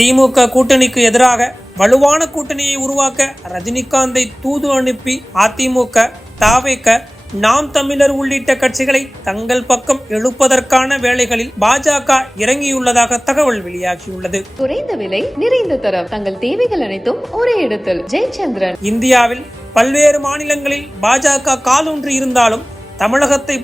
திமுக கூட்டணிக்கு எதிராக வலுவான கூட்டணியை உருவாக்க ரஜினிகாந்தை தூது அனுப்பி அதிமுக தாவேக நாம் தமிழர் உள்ளிட்ட கட்சிகளை தங்கள் பக்கம் எழுப்பதற்கான வேலைகளில் பாஜக இறங்கியுள்ளதாக தகவல் வெளியாகியுள்ளது. குறைந்த விலை நிறைந்த தரம் தங்கள் தேவைகள் அனைத்தும் ஒரே இடத்தில். ஜெயச்சந்திரன். இந்தியாவில் பல்வேறு மாநிலங்களில் பாஜக காலூன்றி இருந்தாலும் தமிழகத்தை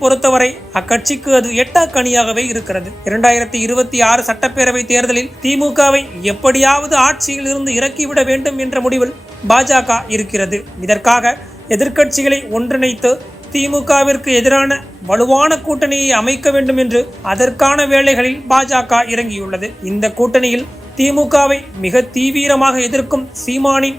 பொறுத்தவரை அக்கட்சிக்கு அது எட்டாக்கணியாகவே இருக்கிறது. இரண்டாயிரத்தி இருபத்தி ஆறு சட்டப்பேரவை தேர்தலில் திமுகவை எப்படியாவது ஆட்சியில் இருந்து இறக்கிவிட வேண்டும் என்ற முடிவில் பாஜக இருக்கிறது. இதற்காக எதிர்க்கட்சிகளை ஒன்றிணைத்து திமுகவிற்கு எதிரான வலுவான கூட்டணியை அமைக்க வேண்டும் என்று அதற்கான வேலைகளில் பாஜக இறங்கியுள்ளது. இந்த கூட்டணியில் திமுகவை மிக தீவிரமாக எதிர்க்கும் சீமானின்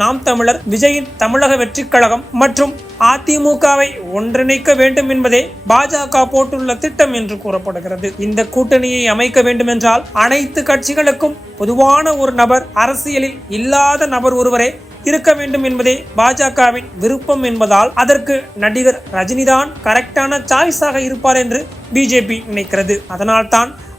நாம் தமிழர் விஜயின் தமிழக வெற்றிக் கழகம் மற்றும் அதிமுகவை ஒன்றிணைக்க வேண்டும் என்பதே பாஜக போட்டுள்ள திட்டம் என்று கூறப்படுகிறது. இந்த கூட்டணியை அமைக்க வேண்டுமென்றால் அனைத்து கட்சிகளுக்கும் பொதுவான ஒரு நபர் அரசியலில் இல்லாத நபர் ஒருவரே இருக்க வேண்டும் என்பதே பாஜகவின் விருப்பம் என்பதால் அதற்கு நடிகர் ரஜினிதான் கரெக்டான சாய்ஸாக இருப்பார் என்று பிஜேபி நினைக்கிறது. அதனால்தான்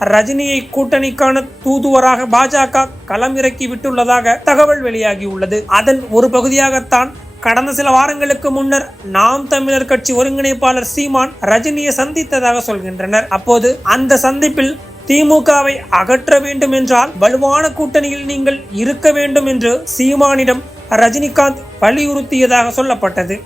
ரஜினியை கூட்டணிக்கான தூதுவராக பாஜக களம் இறக்கி விட்டுள்ளதாக தகவல் வெளியாகியுள்ளது. அதன் ஒரு பகுதியாகத்தான் கடந்த சில வாரங்களுக்கு முன்னர் நாம் தமிழர் கட்சி ஒருங்கிணைப்பாளர் சீமான் ரஜினியை சந்தித்ததாக சொல்கின்றனர். அப்போது அந்த சந்திப்பில் திமுகவை அகற்ற வேண்டும் என்றால் வலுவான கூட்டணியில் நீங்கள் இருக்க வேண்டும் என்று சீமானிடம் ரஜினிகாந்த் வலியுறுத்தியதாக சொல்லப்பட்டது.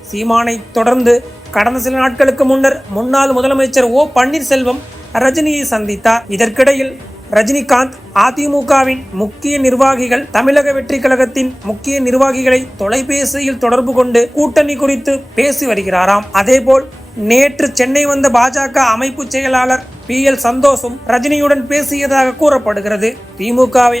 சீமானை தொடர்ந்து கடந்த சில நாட்களுக்கு முன்னர் முன்னாள் முதலமைச்சர் ஓ பன்னீர்செல்வம் ரஜினியை சந்தித்தார். இதற்கிடையில் ரஜினிகாந்த் அதிமுகவின் முக்கிய நிர்வாகிகள் தமிழக வெற்றி கழகத்தின் முக்கிய நிர்வாகிகளை தொலைபேசியில் தொடர்பு கொண்டு கூட்டணி குறித்து பேசி வருகிறாராம். அதேபோல் நேற்று சென்னை வந்த பாஜக அமைப்பு செயலாளர் பி. எல். சந்தோஷும் ரஜினியுடன் பேசியதாக கூறப்படுகிறது. திமுகவை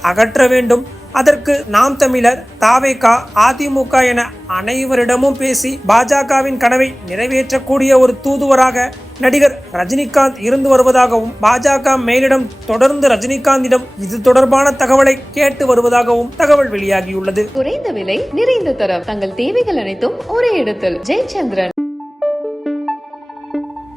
அகற்ற வேண்டும். அதற்கு நாம் தமிழர் தாவேகா அதிமுக என அனைவரிடமும் பேசி பாஜகவின் கனவை நிறைவேற்றக்கூடிய ஒரு தூதுவராக நடிகர் ரஜினிகாந்த் இருந்து வருவதாகவும் பாஜக மேலிடம் தொடர்ந்து ரஜினிகாந்திடம் இது தொடர்பான தகவலை கேட்டு வருவதாகவும் தகவல் வெளியாகியுள்ளது. குறைந்த விலை நிறைந்த தரம் தங்கள் தேவைகள் அனைத்தும் ஒரே இடத்தில். ஜெயச்சந்திரன்.